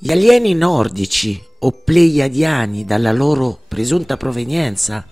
Gli alieni nordici o pleiadiani dalla loro presunta provenienza,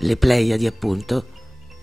le Pleiadi appunto,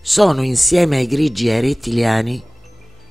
sono insieme ai grigi e ai rettiliani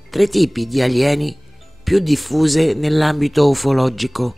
tre tipi di alieni più diffuse nell'ambito ufologico.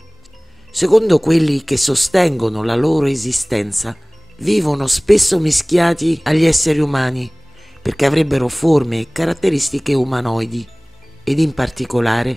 Secondo quelli che sostengono la loro esistenza, vivono spesso mischiati agli esseri umani perché avrebbero forme e caratteristiche umanoidi ed in particolare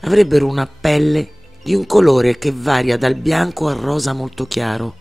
avrebbero una pelle di un colore che varia dal bianco al rosa molto chiaro.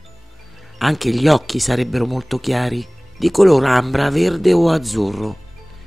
Anche gli occhi sarebbero molto chiari, di color ambra, verde o azzurro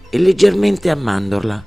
e leggermente a mandorla.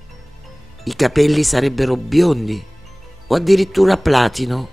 I capelli sarebbero biondi o addirittura platino.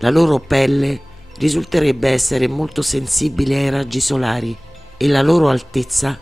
La loro pelle risulterebbe essere molto sensibile ai raggi solari e la loro altezza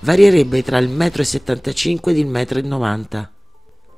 varierebbe tra il 1,75 m ed il 1,90 m.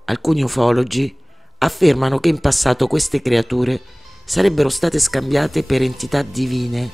Alcuni ufologi affermano che in passato queste creature sarebbero state scambiate per entità divine,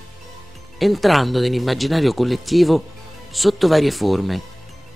entrando nell'immaginario collettivo sotto varie forme,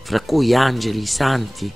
fra cui angeli, santi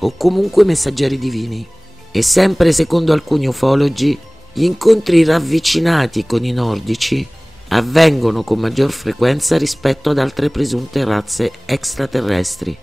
o comunque messaggeri divini. E sempre secondo alcuni ufologi, gli incontri ravvicinati con i nordici avvengono con maggior frequenza rispetto ad altre presunte razze extraterrestri.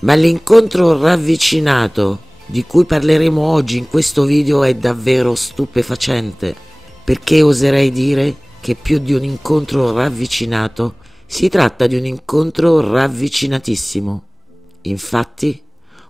Ma l'incontro ravvicinato di cui parleremo oggi in questo video è davvero stupefacente, perché oserei dire che più di un incontro ravvicinato si tratta di un incontro ravvicinatissimo. Infatti,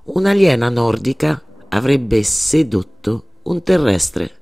un'aliena nordica avrebbe sedotto un terrestre.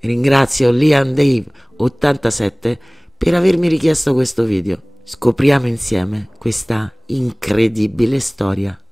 Ringrazio Liam Dave 87 per avermi richiesto questo video. Scopriamo insieme questa incredibile storia.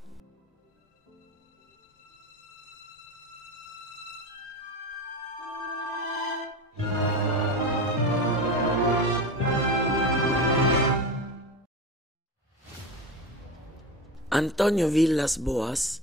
Antonio Villas Boas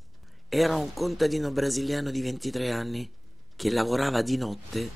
era un contadino brasiliano di 23 anni che lavorava di notte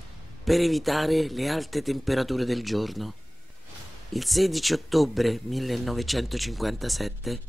per evitare le alte temperature del giorno. Il 16 ottobre 1957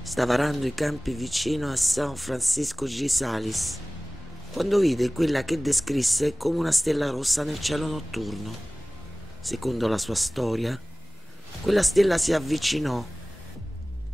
stava arando i campi vicino a San Francisco G. Salis quando vide quella che descrisse come una stella rossa nel cielo notturno. Secondo la sua storia, quella stella si avvicinò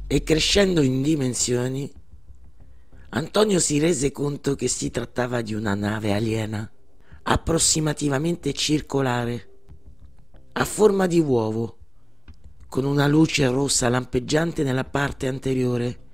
e crescendo in dimensioni, Antonio si rese conto che si trattava di una nave aliena, approssimativamente circolare, a forma di uovo, con una luce rossa lampeggiante nella parte anteriore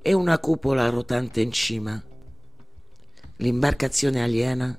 e una cupola rotante in cima. L'imbarcazione aliena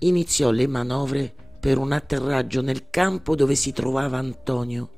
iniziò le manovre per un atterraggio nel campo dove si trovava Antonio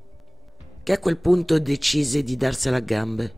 che a quel punto decise di darsela a gambe.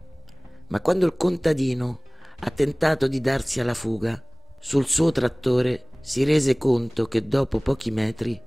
Ma quando il contadino ha tentato di darsi alla fuga, sul suo trattore si rese conto che dopo pochi metri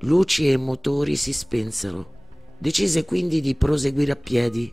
luci e motori si spensero. Decise quindi di proseguire a piedi,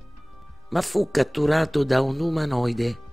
ma fu catturato da un umanoide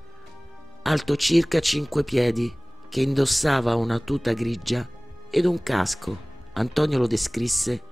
alto circa cinque piedi che indossava una tuta grigia ed un casco. Antonio lo descrisse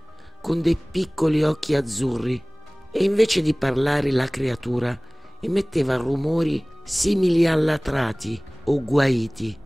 con dei piccoli occhi azzurri e invece di parlare la creatura emetteva rumori simili a latrati o guaiti.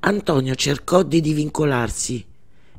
Antonio cercò di divincolarsi,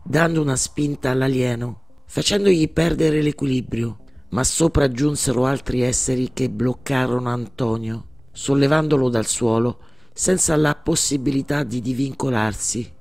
dando una spinta all'alieno, facendogli perdere l'equilibrio, ma sopraggiunsero altri esseri che bloccarono Antonio, sollevandolo dal suolo senza la possibilità di divincolarsi,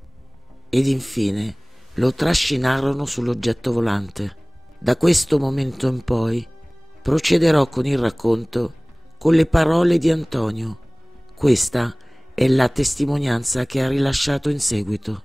ed infine lo trascinarono sull'oggetto volante. Da questo momento in poi procederò con il racconto con le parole di Antonio. Questa è la testimonianza che ha rilasciato in seguito.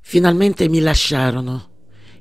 Finalmente mi lasciarono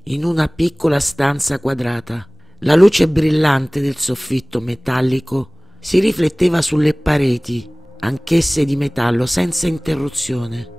in una piccola stanza quadrata. La luce brillante del soffitto metallico si rifletteva sulle pareti anch'esse di metallo, senza interruzione,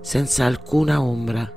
senza alcuna ombra.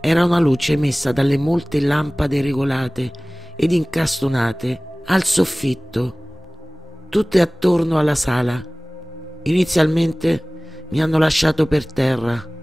Era una luce emessa dalle molte lampade regolate ed incastonate al soffitto, tutte attorno alla sala. Inizialmente mi hanno lasciato per terra.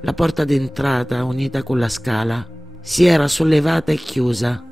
La porta d'entrata, unita con la scala, si era sollevata e chiusa.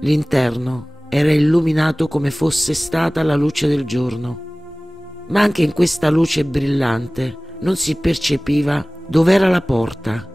L'interno era illuminato come fosse stata la luce del giorno. Ma anche in questa luce brillante non si percepiva dov'era la porta,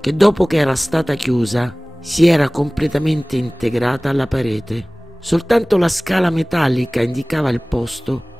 che dopo che era stata chiusa si era completamente integrata alla parete. Soltanto la scala metallica indicava il posto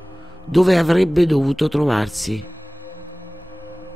dove avrebbe dovuto trovarsi.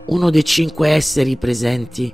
Uno dei cinque esseri presenti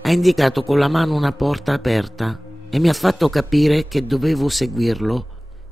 ha indicato con la mano una porta aperta e mi ha fatto capire che dovevo seguirlo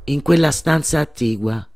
in quella stanza attigua.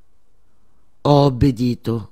Ho obbedito.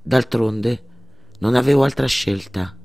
D'altronde non avevo altra scelta.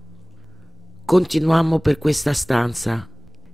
Continuammo per questa stanza,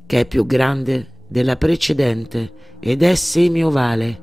che è più grande della precedente ed è semi-ovale.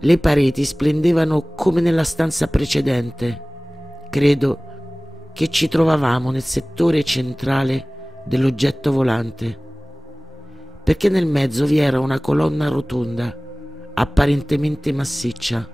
Le pareti splendevano come nella stanza precedente. Credo che ci trovavamo nel settore centrale dell'oggetto volante, perché nel mezzo vi era una colonna rotonda, apparentemente massiccia,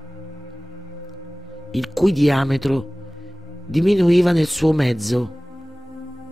il cui diametro diminuiva nel suo mezzo.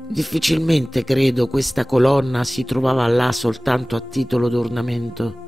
Difficilmente credo questa colonna si trovava là soltanto a titolo d'ornamento.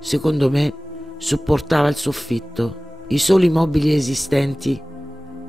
Secondo me supportava il soffitto. I soli mobili esistenti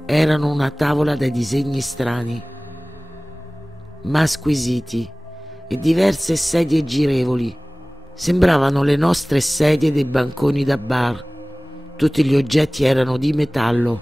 erano una tavola dai disegni strani, ma squisiti, e diverse sedie girevoli. Sembravano le nostre sedie dei banconi da bar. Tutti gli oggetti erano di metallo.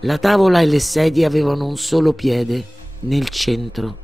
La tavola e le sedie avevano un solo piede nel centro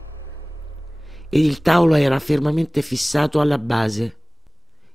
ed il tavolo era fermamente fissato alla base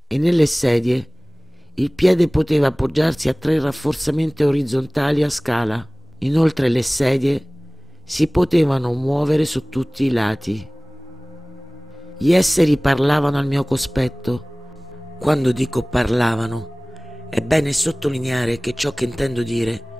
e nelle sedie il piede poteva appoggiarsi a tre rafforzamenti orizzontali a scala. Inoltre le sedie si potevano muovere su tutti i lati. Gli esseri parlavano al mio cospetto. Quando dico parlavano, è bene sottolineare che ciò che intendo dire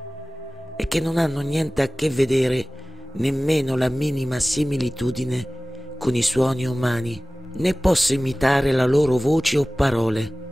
è che non hanno niente a che vedere nemmeno la minima similitudine con i suoni umani, né posso imitare la loro voce o parole.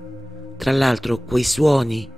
Tra l'altro quei suoni,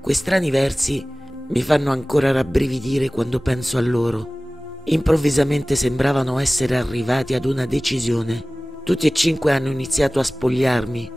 quei strani versi mi fanno ancora rabbrividire quando penso a loro. Improvvisamente sembravano essere arrivati ad una decisione. Tutti e cinque hanno iniziato a spogliarmi.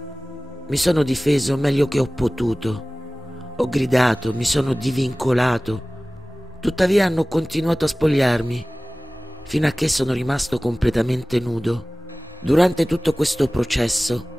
Mi sono difeso meglio che ho potuto. Ho gridato, mi sono divincolato. Tuttavia hanno continuato a spogliarmi fino a che sono rimasto completamente nudo. Durante tutto questo processo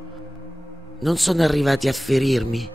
non sono arrivati a ferirmi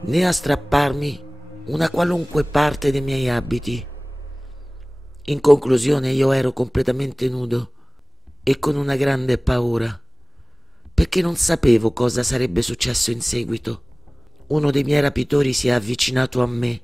né a strapparmi una qualunque parte dei miei abiti. In conclusione io ero completamente nudo e con una grande paura, perché non sapevo cosa sarebbe successo in seguito. Uno dei miei rapitori si è avvicinato a me,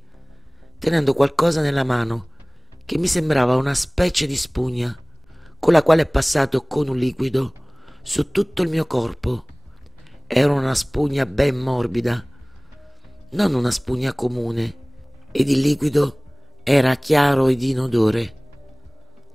tenendo qualcosa nella mano che mi sembrava una specie di spugna, con la quale è passato con un liquido su tutto il mio corpo era una spugna ben morbida, non una spugna comune, ed il liquido era chiaro ed inodore.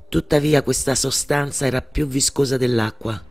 Tuttavia questa sostanza era più viscosa dell'acqua.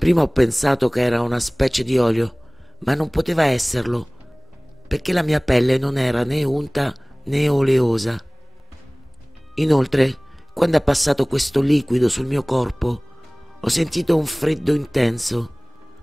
Prima ho pensato che era una specie di olio, ma non poteva esserlo, perché la mia pelle non era né unta né oleosa. Inoltre, quando ha passato questo liquido sul mio corpo, ho sentito un freddo intenso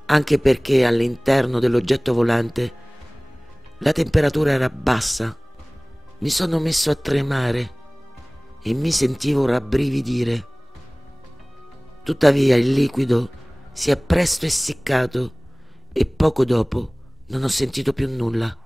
anche perché all'interno dell'oggetto volante la temperatura era bassa. Mi sono messo a tremare e mi sentivo rabbrividire. Tuttavia il liquido si è presto essiccato e poco dopo non ho sentito più nulla.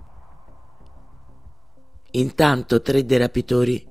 Intanto tre dei rapitori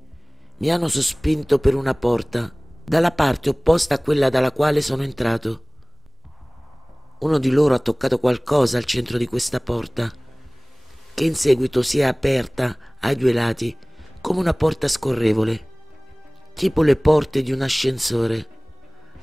mi hanno sospinto per una porta dalla parte opposta a quella dalla quale sono entrato. Uno di loro ha toccato qualcosa al centro di questa porta, che in seguito si è aperta ai due lati come una porta scorrevole, tipo le porte di un ascensore.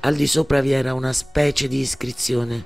Al di sopra vi era una specie di iscrizione,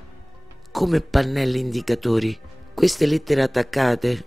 come pannelli indicatori. Queste lettere attaccate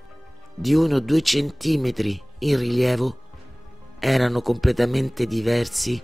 di uno o due centimetri in rilievo erano completamente diversi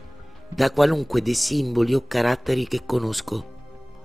da qualunque dei simboli o caratteri che conosco.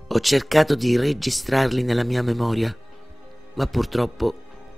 Ho cercato di registrarli nella mia memoria, ma purtroppo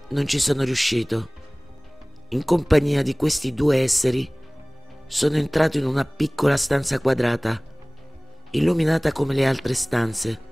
non ci sono riuscito. In compagnia di questi due esseri sono entrato in una piccola stanza quadrata, illuminata come le altre stanze.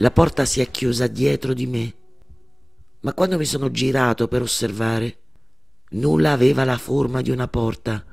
la porta si è chiusa dietro di me. Ma quando mi sono girato per osservare, nulla aveva la forma di una porta,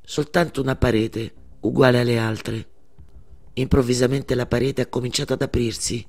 soltanto una parete uguale alle altre. Improvvisamente la parete ha cominciato ad aprirsi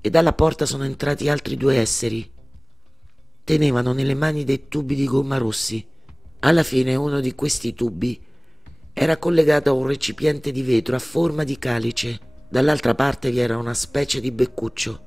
e dalla porta sono entrati altri due esseri. Tenevano nelle mani dei tubi di gomma rossi. Alla fine uno di questi tubi era collegato a un recipiente di vetro a forma di calice. Dall'altra parte vi era una specie di beccuccio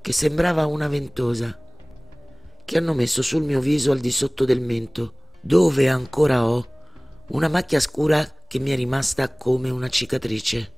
che sembrava una ventosa che hanno messo sul mio viso al di sotto del mento, dove ancora ho una macchia scura che mi è rimasta come una cicatrice.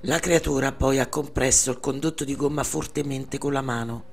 La creatura poi ha compresso il condotto di gomma fortemente con la mano,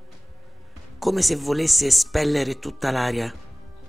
come se volesse espellere tutta l'aria.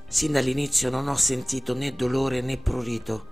Sin dall'inizio non ho sentito né dolore né prurito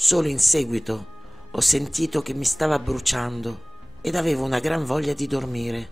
Solo in seguito ho sentito che mi stava bruciando ed avevo una gran voglia di dormire.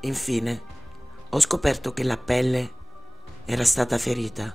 Infine ho scoperto che la pelle era stata ferita.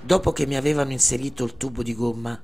Dopo che mi avevano inserito il tubo di gomma,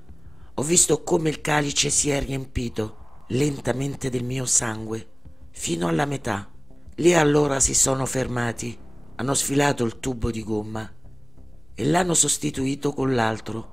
ho visto come il calice si è riempito lentamente del mio sangue, fino alla metà. Lì allora si sono fermati, hanno sfilato il tubo di gomma e l'hanno sostituito con l'altro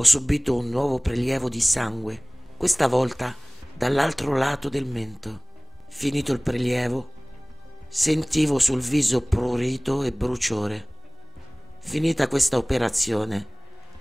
ho subito un nuovo prelievo di sangue, questa volta dall'altro lato del mento. Finito il prelievo, sentivo sul viso prurito e bruciore. Finita questa operazione,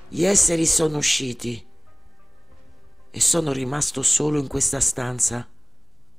gli esseri sono usciti e sono rimasto solo in questa stanza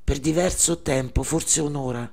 per diverso tempo, forse un'ora.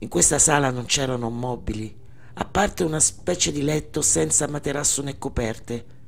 In questa sala non c'erano mobili, a parte una specie di letto senza materasso né coperte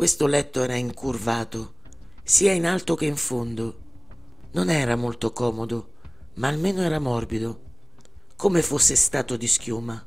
questo letto era incurvato, sia in alto che in fondo. Non era molto comodo, ma almeno era morbido, come fosse stato di schiuma.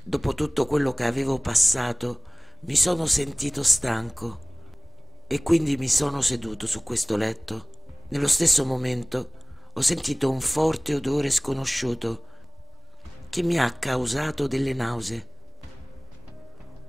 Dopo tutto quello che avevo passato, mi sono sentito stanco e quindi mi sono seduto su questo letto. Nello stesso momento ho sentito un forte odore sconosciuto che mi ha causato delle nausee.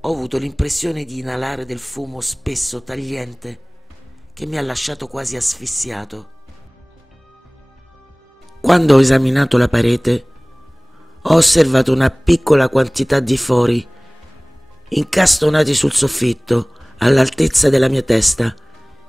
Ho avuto l'impressione di inalare del fumo spesso tagliente che mi ha lasciato quasi asfissiato. Quando ho esaminato la parete, ho osservato una piccola quantità di fori incastonati sul soffitto all'altezza della mia testa,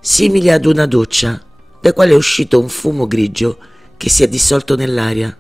simili ad una doccia, da quale è uscito un fumo grigio che si è dissolto nell'aria.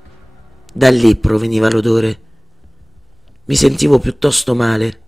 Da lì proveniva l'odore. Mi sentivo piuttosto male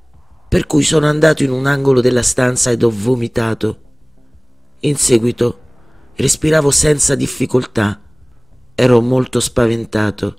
per cui sono andato in un angolo della stanza ed ho vomitato. In seguito respiravo senza difficoltà, ero molto spaventato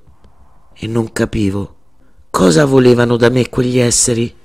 e non capivo cosa volevano da me quegli esseri.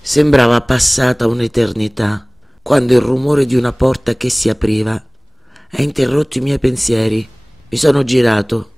Sembrava passata un'eternità quando il rumore di una porta che si apriva ha interrotto i miei pensieri. Mi sono girato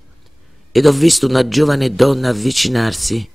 ed ho visto una giovane donna avvicinarsi.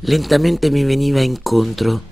Lentamente mi veniva incontro.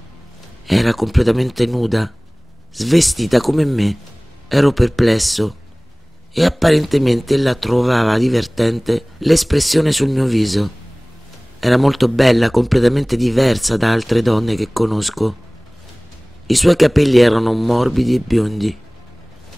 Era completamente nuda, svestita come me. Ero perplesso e apparentemente ella trovava divertente l'espressione sul mio viso. Era molto bella, completamente diversa da altre donne che conosco. I suoi capelli erano morbidi e biondi,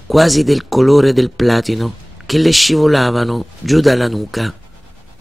quasi del colore del platino, che le scivolavano giù dalla nuca,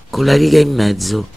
con la riga in mezzo.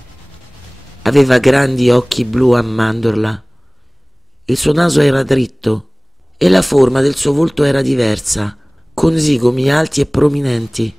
Aveva grandi occhi blu a mandorla. Il suo naso era dritto e la forma del suo volto era diversa, con zigomi alti e prominenti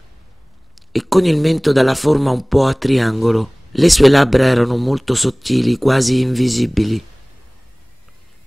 e con il mento dalla forma un po' a triangolo. Le sue labbra erano molto sottili, quasi invisibili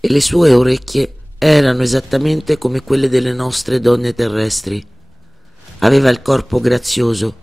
e le sue orecchie erano esattamente come quelle delle nostre donne terrestri. Aveva il corpo grazioso,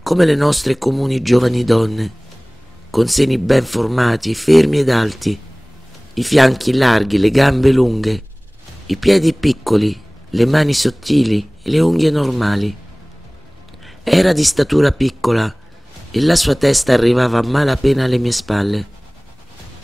come le nostre comuni giovani donne, con seni ben formati, fermi ed alti, i fianchi larghi, le gambe lunghe, i piedi piccoli, le mani sottili e le unghie normali. Era di statura piccola e la sua testa arrivava a malapena alle mie spalle.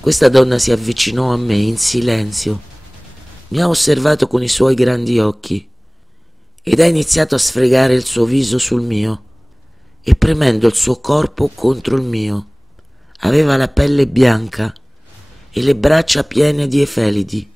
Questa donna si avvicinò a me in silenzio, mi ha osservato con i suoi grandi occhi ed ha iniziato a sfregare il suo viso sul mio. e premendo il suo corpo contro il mio. Aveva la pelle bianca e le braccia piene di efelidi.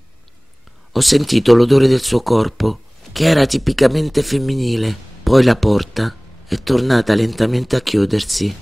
Ho sentito l'odore del suo corpo, che era tipicamente femminile. Poi la porta è tornata lentamente a chiudersi.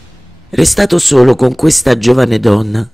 Restato solo con questa giovane donna,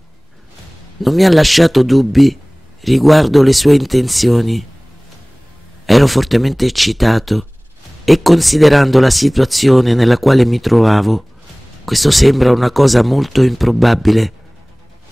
non mi ha lasciato dubbi riguardo le sue intenzioni. Ero fortemente eccitato e considerando la situazione nella quale mi trovavo, questo sembra una cosa molto improbabile,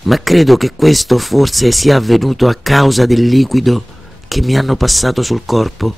ma credo che questo forse sia avvenuto a causa del liquido che mi hanno passato sul corpo.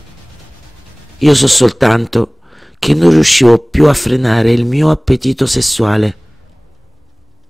Io so soltanto che non riuscivo più a frenare il mio appetito sessuale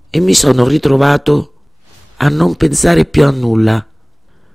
e mi sono ritrovato a non pensare più a nulla.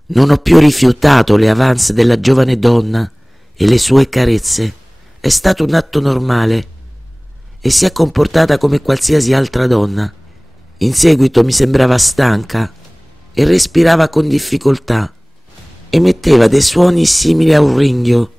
Non ho più rifiutato le avance della giovane donna e le sue carezze. È stato un atto normale e si è comportata come qualsiasi altra donna. In seguito mi sembrava stanca e respirava con difficoltà emetteva dei suoni simili a un ringhio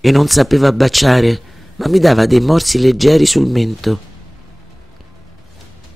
e non sapeva baciare, ma mi dava dei morsi leggeri sul mento.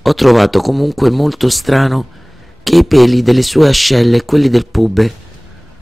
Ho trovato comunque molto strano che i peli delle sue ascelle e quelli del pube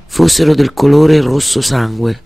fossero del colore rosso sangue.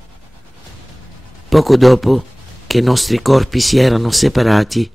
Poco dopo che i nostri corpi si erano separati,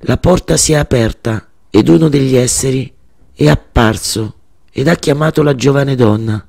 la porta si è aperta ed uno degli esseri è apparso ed ha chiamato la giovane donna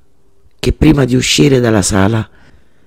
che prima di uscire dalla sala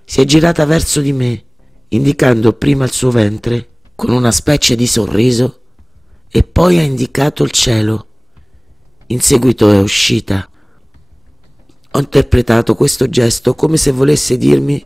si è girata verso di me, indicando prima il suo ventre con una specie di sorriso e poi ha indicato il cielo. In seguito è uscita. Ho interpretato questo gesto come se volesse dirmi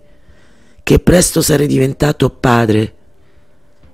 che presto sarei diventato padre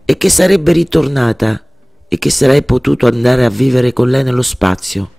e che sarebbe ritornata e che sarei potuto andare a vivere con lei nello spazio.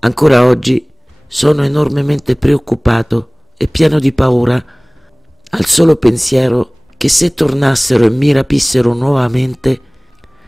Ancora oggi sono enormemente preoccupato e pieno di paura al solo pensiero che se tornassero e mi rapissero nuovamente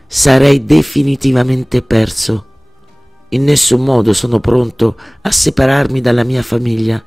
sarei definitivamente perso. In nessun modo sono pronto a separarmi dalla mia famiglia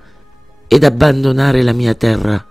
ed abbandonare la mia terra.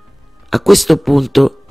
A questo punto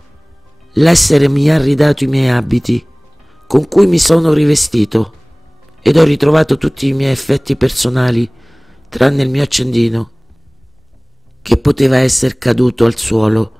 l'essere mi ha ridato i miei abiti con cui mi sono rivestito ed ho ritrovato tutti i miei effetti personali tranne il mio accendino, che poteva essere caduto al suolo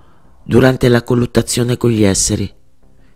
durante la colluttazione con gli esseri.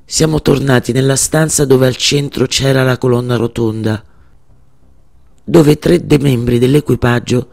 Siamo tornati nella stanza dove al centro c'era la colonna rotonda, dove tre dei membri dell'equipaggio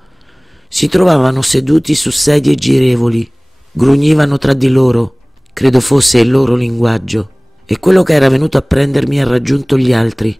si trovavano seduti su sedie girevoli, grugnivano tra di loro, credo fosse il loro linguaggio, e quello che era venuto a prendermi ha raggiunto gli altri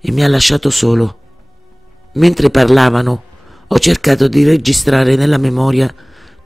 e mi ha lasciato solo. Mentre parlavano, ho cercato di registrare nella memoria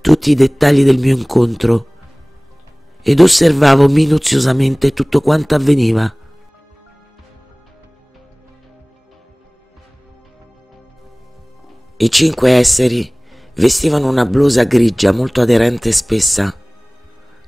tutti i dettagli del mio incontro ed osservavo minuziosamente tutto quanto avveniva. I cinque esseri vestivano una blusa grigia molto aderente e spessa,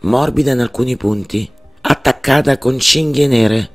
morbida in alcuni punti, attaccata con cinghie nere.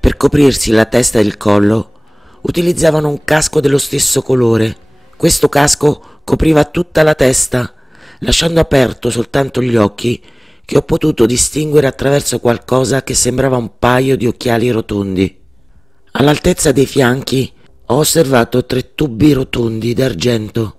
Per coprirsi la testa e il collo utilizzavano un casco dello stesso colore. Questo casco copriva tutta la testa, lasciando aperto soltanto gli occhi che ho potuto distinguere attraverso qualcosa che sembrava un paio di occhiali rotondi. All'altezza dei fianchi ho osservato tre tubi rotondi d'argento.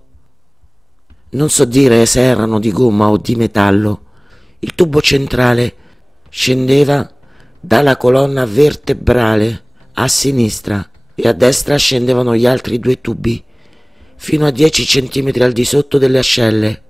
Non so dire se erano di gomma o di metallo. Il tubo centrale scendeva dalla colonna vertebrale a sinistra e a destra scendevano gli altri due tubi, fino a 10 cm al di sotto delle ascelle.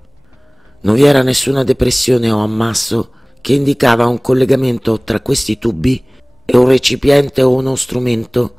Non vi era nessuna depressione o ammasso che indicava un collegamento tra questi tubi e un recipiente o uno strumento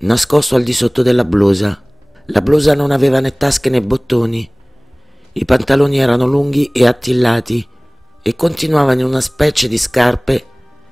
nascosto al di sotto della blusa. La blusa non aveva né tasche né bottoni. I pantaloni erano lunghi e attillati e continuavano in una specie di scarpe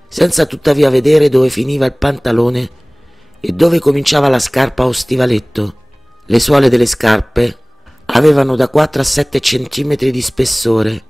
senza tuttavia vedere dove finiva il pantalone e dove cominciava la scarpa o stivaletto. Le suole delle scarpe avevano da 4 a 7 centimetri di spessore.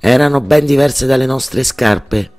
Erano ben diverse dalle nostre scarpe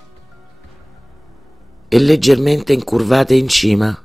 e leggermente incurvate in cima.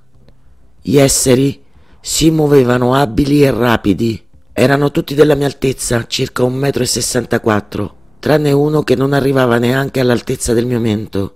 Gli esseri si muovevano abili e rapidi. Erano tutti della mia altezza, circa 1,64 m, tranne uno che non arrivava neanche all'altezza del mio mento.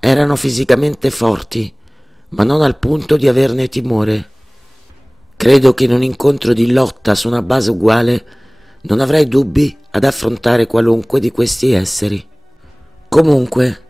Erano fisicamente forti, ma non al punto di averne timore. Credo che in un incontro di lotta su una base uguale non avrei dubbi ad affrontare qualunque di questi esseri. Comunque,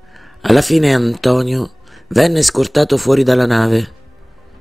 alla fine Antonio venne scortato fuori dalla nave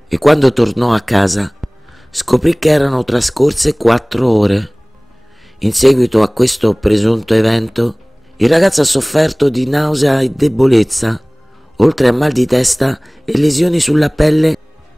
e quando tornò a casa scoprì che erano trascorse quattro ore. In seguito a questo presunto evento, il ragazzo ha sofferto di nausea e debolezza, oltre a mal di testa e lesioni sulla pelle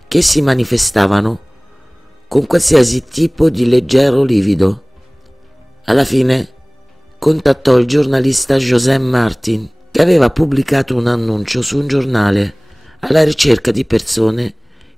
che si manifestavano con qualsiasi tipo di leggero livido. Alla fine contattò il giornalista José Martin, che aveva pubblicato un annuncio su un giornale alla ricerca di persone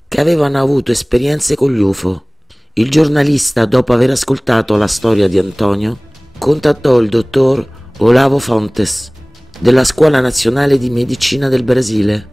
che avevano avuto esperienze con gli UFO. Il giornalista, dopo aver ascoltato la storia di Antonio, contattò il dottor Olavo Fontes della Scuola Nazionale di Medicina del Brasile.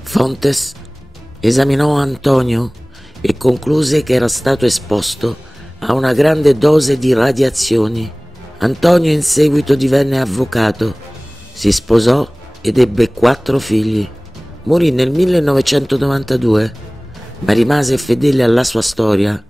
Fontes esaminò Antonio e concluse che era stato esposto a una grande dose di radiazioni. Antonio in seguito divenne avvocato, si sposò ed ebbe quattro figli. Morì nel 1992, ma rimase fedele alla sua storia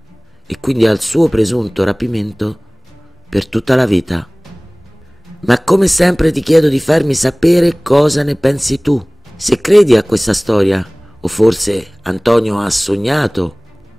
e quindi al suo presunto rapimento per tutta la vita. Ma come sempre ti chiedo di farmi sapere cosa ne pensi tu, se credi a questa storia, o forse Antonio ha sognato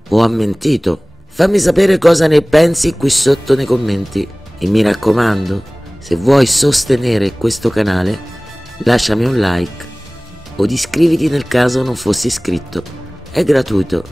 o ha mentito. Fammi sapere cosa ne pensi qui sotto nei commenti e mi raccomando, se vuoi sostenere questo canale, lasciami un like o iscriviti nel caso non fossi iscritto. È gratuito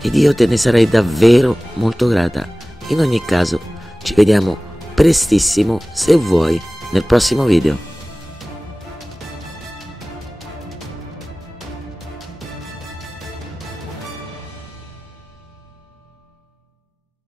ed io te ne sarei davvero molto grata. In ogni caso, ci vediamo prestissimo se vuoi nel prossimo video.